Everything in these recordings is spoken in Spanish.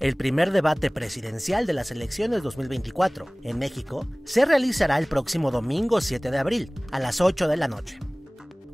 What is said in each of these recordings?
El primer debate presidencial de las elecciones 2024 en México se realizará el próximo domingo 7 de abril a las 8 de la noche.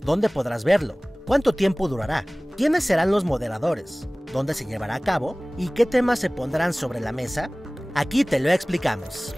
¿Dónde podrás verlo? ¿Cuánto tiempo durará? ¿Quiénes serán los moderadores? ¿Dónde se llevará a cabo? ¿Y qué temas se pondrán sobre la mesa? Aquí te lo explicamos.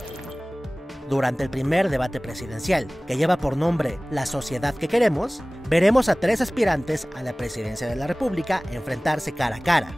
Durante el primer debate presidencial, que lleva por nombre La sociedad que queremos, veremos a tres aspirantes a la presidencia de la República enfrentarse cara a cara.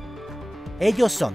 Ellos son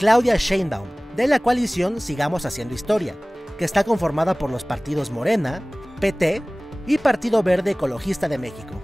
Claudia Sheinbaum, de la coalición Sigamos Haciendo Historia, que está conformada por los partidos Morena, PT y Partido Verde Ecologista de México.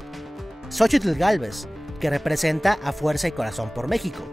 Xochitl Galvez, que representa a Fuerza y Corazón por México,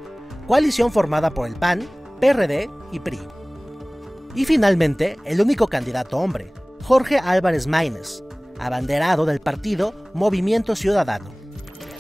coalición formada por el PAN, PRD y PRI. Y finalmente, el único candidato hombre, Jorge Álvarez Maínez, abanderado del partido Movimiento Ciudadano.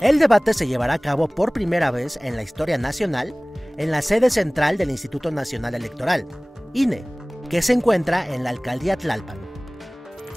El debate se llevará a cabo por primera vez en la historia nacional en la sede central del Instituto Nacional Electoral, INE, que se encuentra en la alcaldía Tlalpan.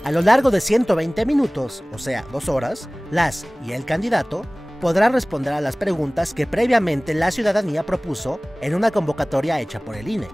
A lo largo de 120 minutos, o sea, dos horas, las y el candidato podrá responder a las preguntas que previamente la ciudadanía propuso en una convocatoria hecha por el INE.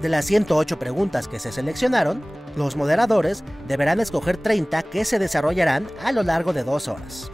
De las 108 preguntas que se seleccionaron, los moderadores deberán escoger 30 que se desarrollarán a lo largo de dos horas.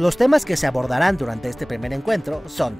Los temas que se abordarán durante este primer encuentro son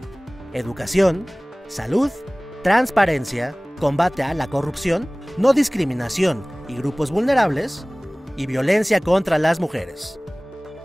educación, salud, transparencia, combate a la corrupción, no discriminación y grupos vulnerables, y violencia contra las mujeres.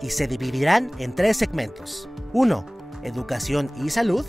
Y se dividirán en tres segmentos. 1. Educación y salud.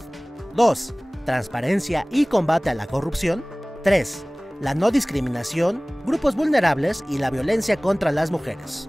2. Transparencia y combate a la corrupción. 3. La no discriminación, grupos vulnerables y la violencia contra las mujeres.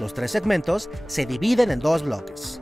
Los tres segmentos se dividen en dos bloques.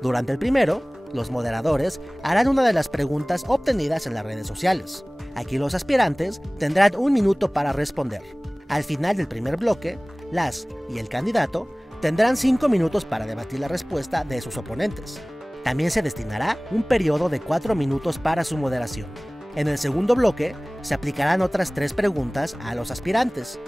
Durante el primero, los moderadores harán una de las preguntas obtenidas en las redes sociales. Aquí los aspirantes tendrán un minuto para responder. Al final del primer bloque, las y el candidato tendrán cinco minutos para debatir la respuesta de sus oponentes. También se destinará un periodo de cuatro minutos para su moderación. En el segundo bloque, se aplicarán otras tres preguntas a los aspirantes,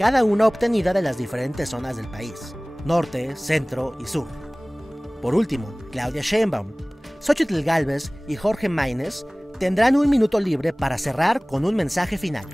cada una obtenida de las diferentes zonas del país, norte, centro y sur. Por último, Claudia Sheinbaum, Xochitl Galvez y Jorge Maínez tendrán un minuto libre para cerrar con un mensaje final.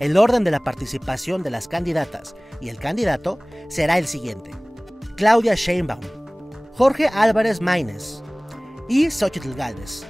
El orden de la participación de las candidatas y el candidato será el siguiente. Claudia Sheinbaum, Jorge Álvarez Maínez y Xochitl Galvez.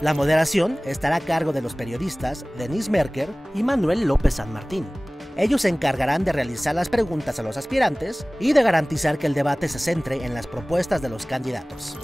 La moderación estará a cargo de los periodistas Denise Merker y Manuel López San Martín. Ellos se encargarán de realizar las preguntas a los aspirantes y de garantizar que el debate se centre en las propuestas de los candidatos.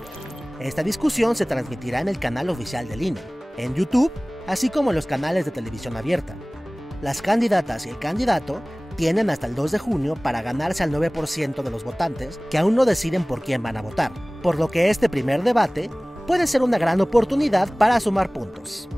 Esta discusión se transmitirá en el canal oficial del INE, en YouTube, así como en los canales de televisión abierta. Las candidatas y el candidato tienen hasta el 2 de junio para ganarse al 9% de los votantes que aún no deciden por quién van a votar, por lo que este primer debate puede ser una gran oportunidad para sumar puntos.